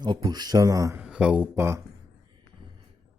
Opuszczona chałupa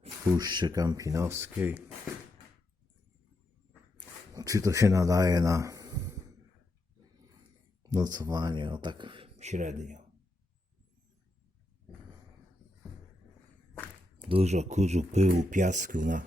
w Puszczy Kampinoskiej. Czy to się nadaje na nocowanie? O tak średnio. Dużo kurzu, pyłu, piasku na,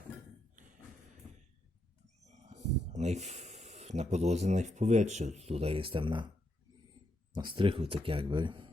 no w, na podłodze, no i w powietrzu. Tutaj jestem na, na strychu, tak jakby.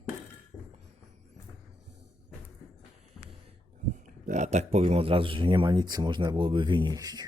Tak powiem od razu, że nie ma nic, co można byłoby wynieść.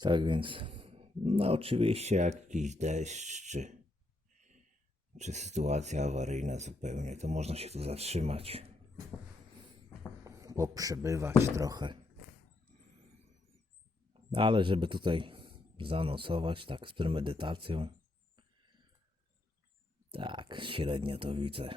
Tak więc, no oczywiście jakiś deszcz, czy, czy sytuacja awaryjna zupełnie, to można się tu zatrzymać, poprzebywać trochę. Ale żeby tutaj zanocować, tak z premedytacją, tak średnio to widzę.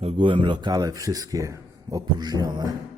Ogółem lokale wszystkie opróżnione.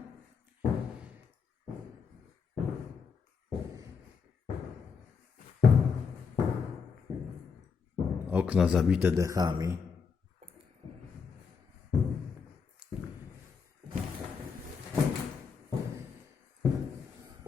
Okna zabite dechami.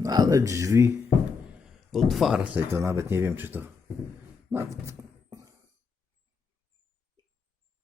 No, Ale drzwi otwarte, to nawet nie wiem, czy to. Nawet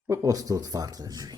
po prostu otwarte drzwi.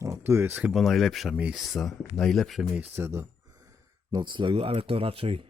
O, tu jest chyba najlepsze miejsce, najlepsze miejsce do noclegu, ale to raczej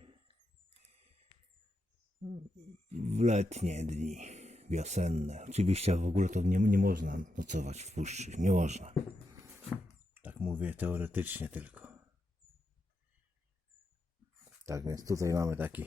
w letnie dni, wiosenne. Oczywiście w ogóle to nie, nie można nocować w puszczy, nie można. Tak mówię teoretycznie tylko. Tak więc tutaj mamy taki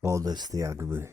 podest jakby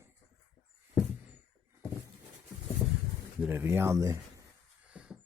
drewniany,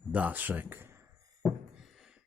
daszek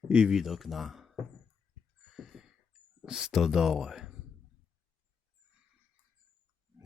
i widok na stodołę.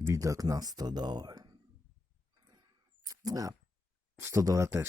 Widok na stodołę. A stodołę też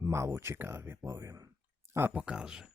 mało ciekawie powiem. A pokażę.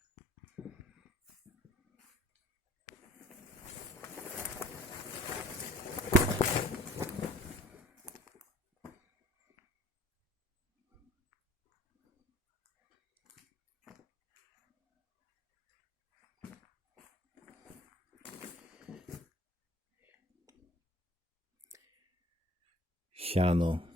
Siano.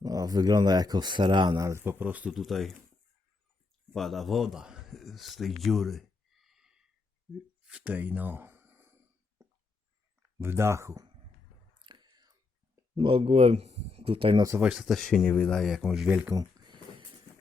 No, wygląda jako sarana, ale po prostu tutaj pada woda z tej dziury w tej, no, w dachu. Ogółem tutaj nocować to też się nie wydaje jakąś wielką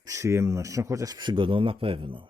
przyjemnością, chociaż przygodą na pewno.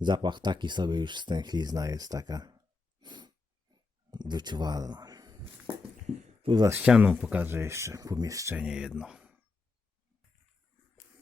Zapach taki sobie już stęchlizna jest taka wyczuwalna. Tu za ścianą pokażę jeszcze pomieszczenie jedno.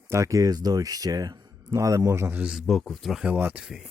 Takie jest dojście, no ale można też z boku trochę łatwiej.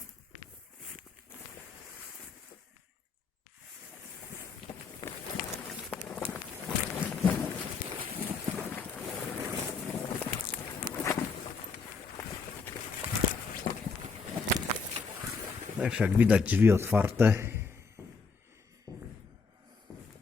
Jak widać drzwi otwarte.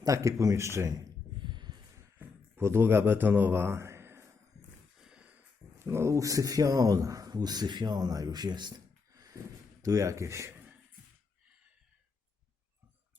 Takie pomieszczenie. Podłoga betonowa. No usyfiona, usyfiona już jest. Tu jakieś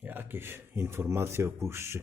jakieś informacje o puszczy.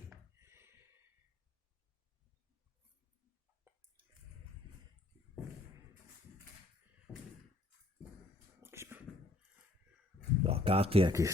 Plakaty jakieś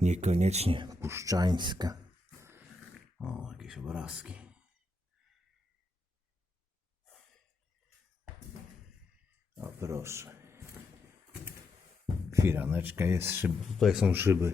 Niekoniecznie puszczańska. O, jakieś obrazki. O, proszę. Firaneczka jest, szyb. Tutaj są szyby.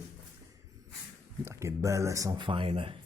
Takie bele są fajne.